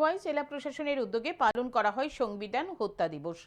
খোয়াই জেলা প্রশাসনের উদ্যোগে পালন করা হয় সংবিধান হত্যা দিবস।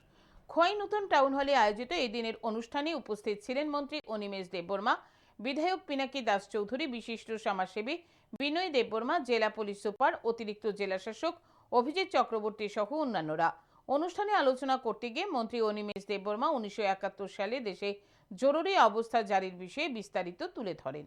খোয়াই নতুন টাউন হলে আয়োজিত এই দিনের অনুষ্ঠানে উপস্থিত ছিলেন মন্ত্রী অনিমেষ দেববর্মা, বিধায়ক পিনাকি দাস চৌধুরী বিশিষ্ট সমাজসেবী বিনয় দেববর্মা, জেলা পুলিশ সুপার, অতিরিক্ত জেলা শাসক অভিজিৎ চক্রবর্তী সহ অন্যান্যরা। অনুষ্ঠানে আলোচনা করতে গিয়ে মন্ত্রী অনিমেষ দেববর্মা উনিশশো একাত্তর সালে দেশে জরুরি অবস্থা জারির বিষয়ে বিস্তারিত তুলে ধরেন।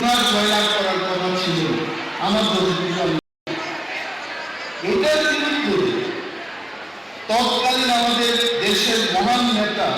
ওনার জয়লাভ করার কথা ছিল। আমার এটার বিরুদ্ধে তৎকালীন আমাদের দেশের মহান নেতা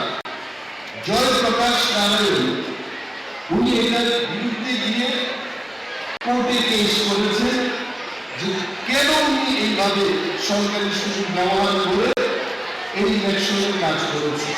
জয়প্রকাশ নারায়ণ, উনি এটার বিরুদ্ধে গিয়ে কোর্টে কেস করেছেন যে কেন উনি এইভাবে সরকারি সুযোগ ব্যবহার করে এই ইলেকশনের কাজ করেছে